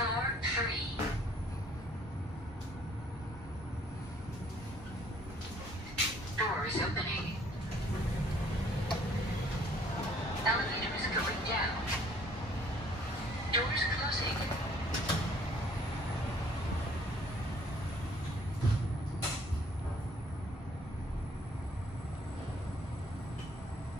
four, three.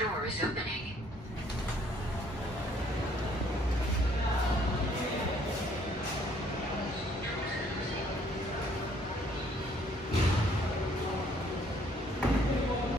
One. Doors opening.